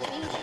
Yeah.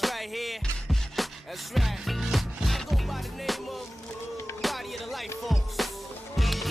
Right here. That's right. I go by the name of Body of the Life Force.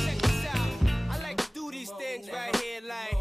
Check this out. I like to do these things right here like.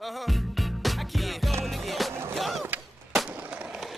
Uh huh. I keep going and going and go.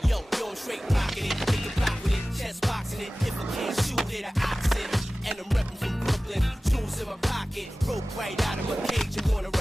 Yo, yo, straight pocketed. Take a block with it. Chest boxing it. If I can't shoot it, I ox it. And I'm repping from Brooklyn. Jewels in my pocket. Broke right out of my cage. I'm gonna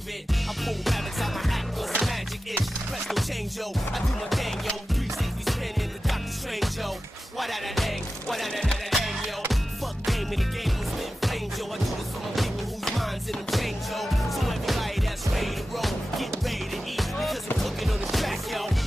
accurate. I pull rabbits out my hat. Some magic ish. Presto change, yo. I do my thing, yo. 360 spinning the Doctor Strange, yo. Why da da dang? Why da da da da dang, yo? Fuck game in the game, I'm spitting flames, yo. I do this for my people whose minds in them change, yo. So everybody that's ready to roll, get ready to eat because I'm cooking on the track, yo.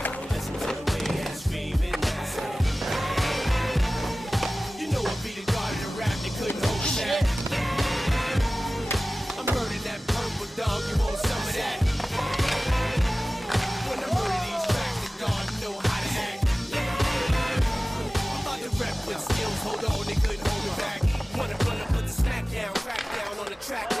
Track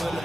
on the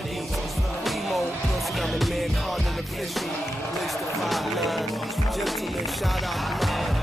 got my man Cardinal Official, Lace the 5'9", Gentleman, shout out to my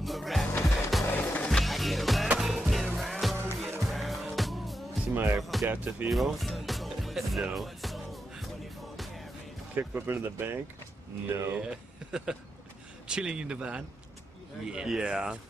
my. See my captive Evo? No. Kick whip into the bank? No. Yeah. Chilling in the van. Yeah. Yeah.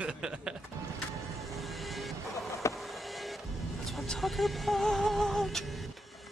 That's what I'm talking about.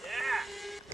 Yeah.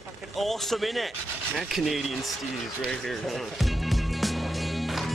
Fucking awesome, innit? That Canadian Steve's right here, huh?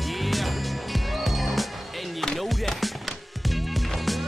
Yeah, and you know that.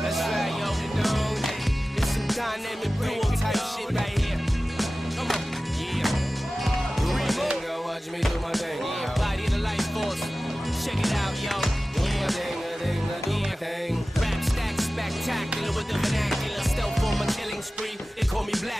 That's right, yo, you know that. It's some dynamic duo type shit right here. Come on, yeah. Do my thing, girl, watch me do my thing. Yeah,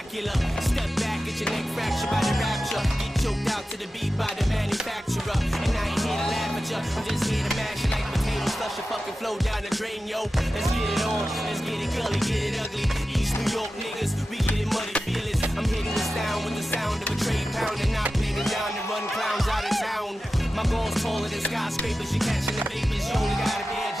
Step back, get your neck fractured by the rapture. Get choked out to the beat by the manufacturer. And I ain't here to laugh at ya. I'm just here to mash you like potatoes. Flush your fucking flow down the drain, yo. Let's get it on, let's get it gully, get it ugly. East New York niggas, we get it muddy, feelings. I'm hitting this down with the sound of a trade pound and knock niggas down and run clowns out of town. My goal's taller than skyscrapers, you catching the vapors. You only got a pair of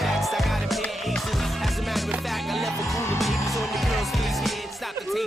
jacks, I got a pair of aces. As a matter of fact, I left a cooler babies on the girls' face head. Stop the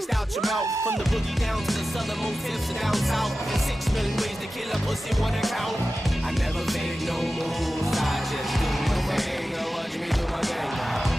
taste out your mouth. From the boogie down to the southernmost tips of down south. Six million ways to kill a pussy, one account. I never fake no moves, I just do my thing. Now watch me do my thing.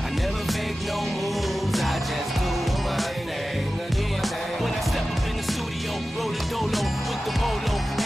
I never fake no moves, I just do my thing. I do my thing. When I step up in the studio, rolling dolo with the bolo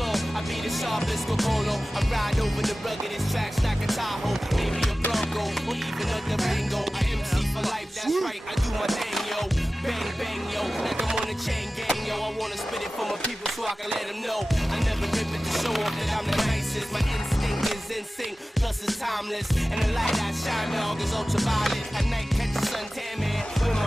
I be the sharpest Copolo. I ride over the ruggedest tracks like a Tahoe, maybe a Bronco, or even a Durango. I MC for life, that's right. I do my thing, yo. Bang bang, yo. Like I'm on a chain gang, yo. I wanna spit it for my people so I can let them know. I never rip it to show off that I'm the nicest. My instinct is instinct, plus it's timeless. And the light I shine, dog, is ultraviolet. At night, catch the suntan, man. When my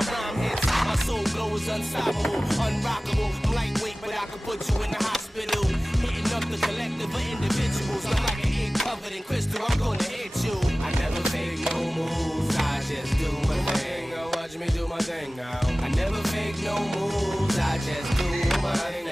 rhyme hits, my soul glow is unstoppable, unrockable. I'm lightweight, but I can put you in the hospital. Hitting up the collective of individuals. I'm like an egg covered in crystal. I'm gonna hit you. I never fake no moves. I just do my thing. Now watch me do my thing now. I never fake no moves. I just do my thing.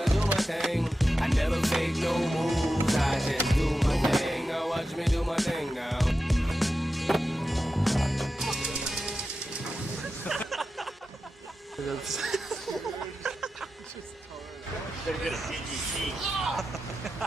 I do my thing. I never fake no moves. Yeah.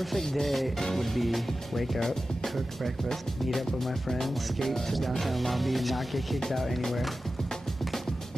perfect day would be wake up, cook breakfast, meet up with my friends, skate to downtown Long Beach, not get kicked out anywhere,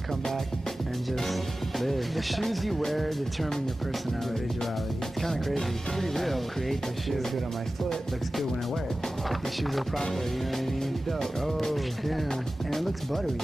come back and just live. The shoes you wear determine your personality, individuality. It's kind of crazy. It's pretty real. Create the shoes good on my foot. Looks good when I wear it. These shoes are proper, you know what I mean? Dope. Oh, yeah. And it looks buttery.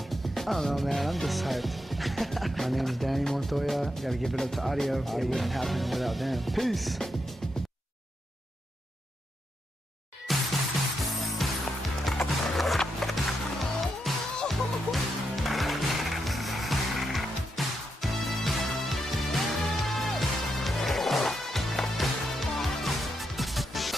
I don't know, man. I'm just hyped. my name is Danny Montoya. Gotta give it up to audio. It wouldn't happen without them. Peace.